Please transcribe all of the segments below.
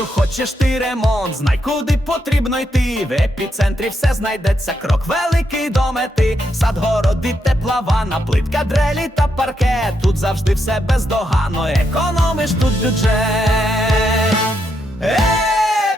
Хочеш ти ремонт, знай куди потрібно йти. В епіцентрі все знайдеться, крок великий до мети. Сад, городи, тепла ванна, плитка, дрелі та паркет. Тут завжди все бездоганно, економиш тут бюджет.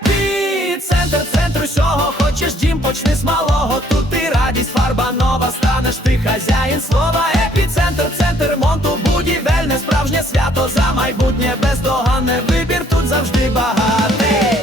Епіцентр, центр усього, хочеш дім, почни з малого. Тут і радість, фарба нова, станеш ти хазяїн слова. Епіцентр, центр ремонту, будівельне, справжнє свято за майбутнє бездоганне. Вибір тут завжди багатий.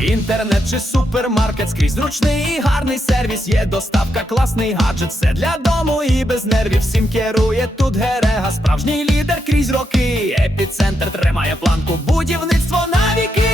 Інтернет чи супермаркет, скрізь зручний і гарний сервіс. Є доставка, класний гаджет, все для дому і без нервів. Всім керує тут Герега, справжній лідер крізь роки. Епіцентр тримає планку, будівництво на віки.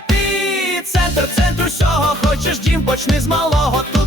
Епіцентр, центр усього, хочеш дім, почни з малого. Тут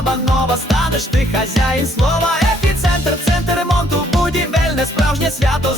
і радість, фарба нова, станеш ти хазяїн слова. Епіцентр, центр ремонту, будівельне, справжнє свято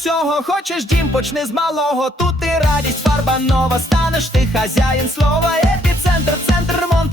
усього, хочеш дім, почни з малого. Тут і радість, фарба нова, станеш ти хазяїн слова. Епіцентр, центр ремонту,